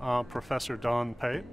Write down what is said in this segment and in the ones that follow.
uh, Professor Don Pate.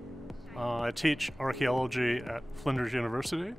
Uh, I teach archaeology at Flinders University,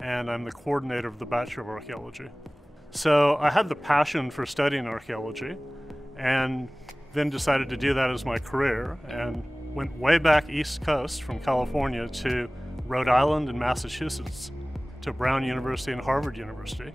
and I'm the coordinator of the Bachelor of Archaeology. So I had the passion for studying archaeology, and then decided to do that as my career, and went way back east coast from California to Rhode Island and Massachusetts, to Brown University and Harvard University,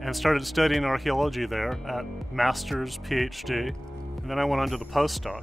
and started studying archaeology there at master's, PhD, and then I went on to the postdoc.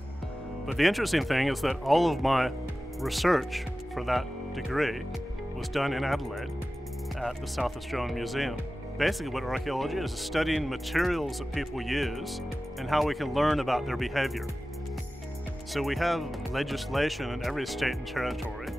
But the interesting thing is that all of my research for that degree was done in Adelaide at the South Australian Museum. Basically what archaeology is, is studying materials that people use and how we can learn about their behavior. So we have legislation in every state and territory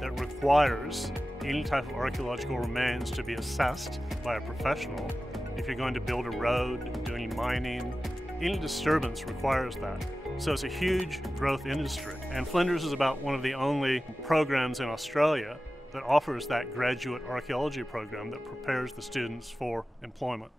that requires any type of archaeological remains to be assessed by a professional. If you're going to build a road, do any mining, any disturbance requires that. So it's a huge growth industry. And Flinders is about one of the only programs in Australia that offers that graduate archaeology program that prepares the students for employment.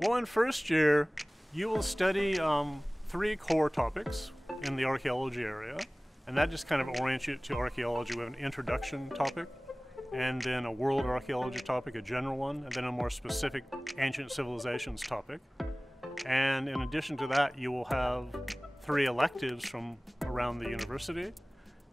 Well, in first year, you will study um, three core topics in the archaeology area, and that just kind of orients you to archaeology. We have an introduction topic, and then a world archaeology topic, a general one, and then a more specific ancient civilizations topic. And in addition to that, you will have three electives from around the university.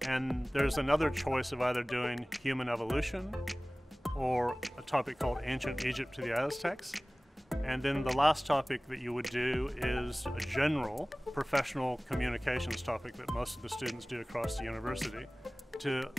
And there's another choice of either doing human evolution or a topic called Ancient Egypt to the Aztecs. And then the last topic that you would do is a general professional communications topic that most of the students do across the university to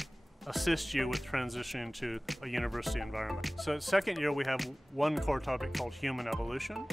assist you with transitioning to a university environment. So second year we have one core topic called human evolution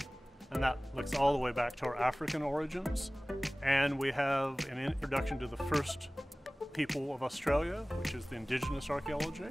and that looks all the way back to our African origins. And we have an introduction to the first people of Australia, which is the indigenous archaeology.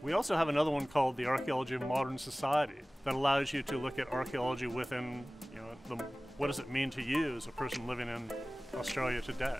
We also have another one called the Archaeology of Modern Society that allows you to look at archaeology within, you know, the, what does it mean to you as a person living in Australia today.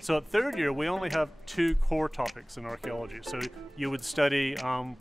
So at third year, we only have two core topics in archaeology. So you would study um,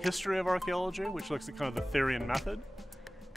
history of archaeology, which looks at kind of the theory and method,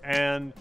and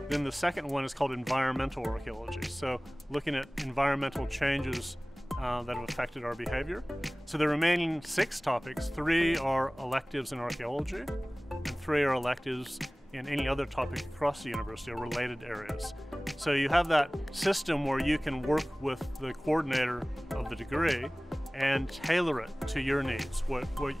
then the second one is called environmental archaeology. So looking at environmental changes uh, that have affected our behavior. So the remaining six topics, three are electives in archaeology, and three are electives in any other topic across the university or related areas. So you have that system where you can work with the coordinator of the degree and tailor it to your needs, what, what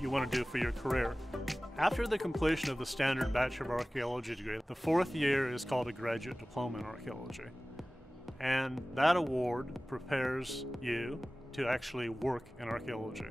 you want to do for your career. After the completion of the standard Bachelor of Archaeology degree, the fourth year is called a Graduate Diploma in Archaeology. And that award prepares you to actually work in archaeology.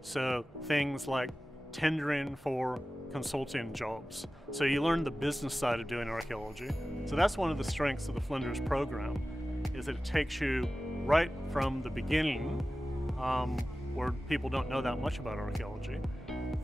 So things like tendering for consulting jobs. So you learn the business side of doing archaeology. So that's one of the strengths of the Flinders program, is that it takes you right from the beginning um, where people don't know that much about archaeology,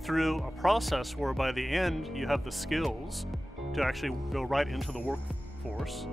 through a process where by the end you have the skills to actually go right into the workforce.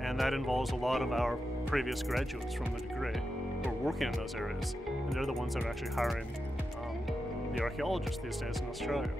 And that involves a lot of our previous graduates from the degree who are working in those areas. And they're the ones that are actually hiring um, the archaeologists these days in Australia.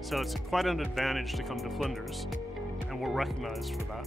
So it's quite an advantage to come to Flinders, and we're recognized for that.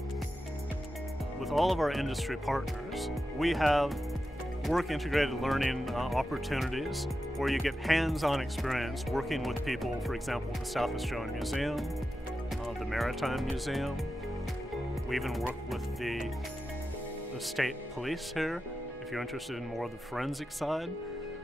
With all of our industry partners, we have work integrated learning uh, opportunities where you get hands-on experience working with people, for example, the South Australian Museum, uh, the Maritime Museum. We even work with the, the state police here, if you're interested in more of the forensic side.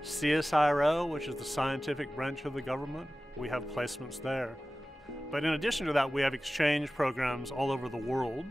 CSIRO, which is the scientific branch of the government, we have placements there. But in addition to that, we have exchange programs all over the world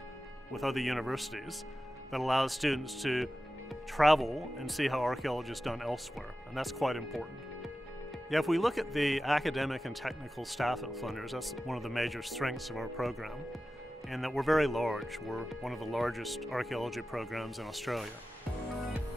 with other universities that allows students to travel and see how archaeology is done elsewhere, and that's quite important. Yeah, if we look at the academic and technical staff at Flinders, that's one of the major strengths of our program, and that we're very large. We're one of the largest archaeology programs in Australia.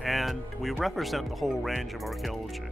And we represent the whole range of archaeology.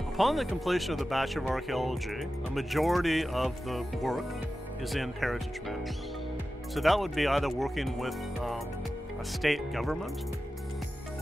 Upon the completion of the Bachelor of Archaeology, a majority of the work is in heritage management. So that would be either working with um, a state government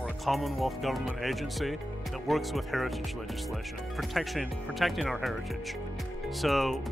or a Commonwealth government agency that works with heritage legislation, protection, protecting our heritage. So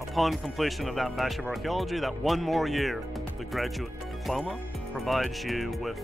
upon completion of that Bachelor of Archaeology, that one more year, the graduate diploma provides you with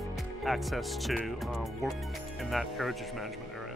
access to um, work in that heritage management area.